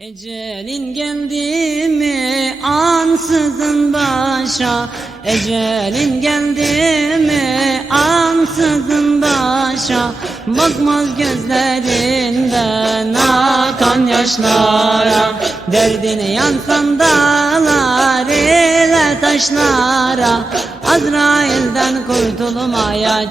Ecelin geldi mi ansızın başa? Ecelin geldi mi ansızın başa? Bakmaz gözlerinden akan yaşlara. Derdini yansan dağlar ile taşlara. Azrail'den kurtulmaya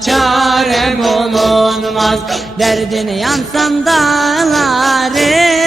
çare bulunmaz Derdini yansan dağlar ile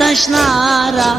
taşlara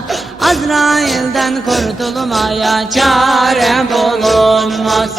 Azrail'den kurtulmaya çare bulunmaz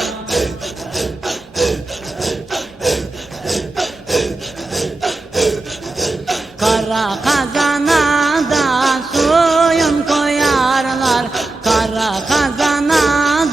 Kara kazana da suyun koyarlar. Kara kazana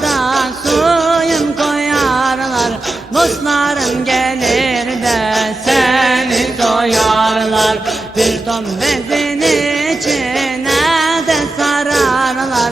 da suyun koyarlar. Dostların gelir de seni doyarlar Bir ton bezin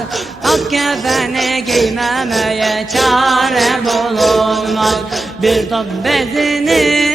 sararlar Ak kefeni giymemeye çare bulunmaz Bir ton bezin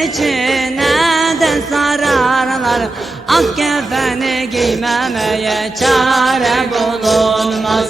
içine de sararlar. Ak kefeni giymemeye çare bulunmaz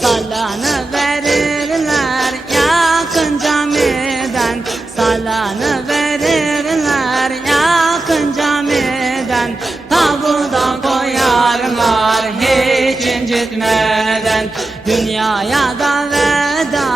Salanı Dünyaya da veda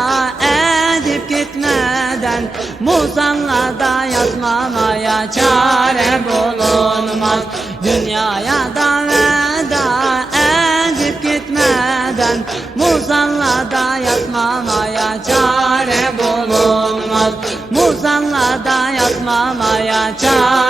edip gitmeden Musallada yatmamaya çare bulunmaz. Dünyaya da veda edip gitmeden Musallada yatmamaya çare bulunmaz. Musallada yatmamaya çare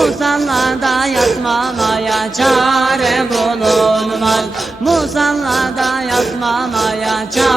Musallada yatmamaya çare bulunmaz. Musallada yatmamaya çare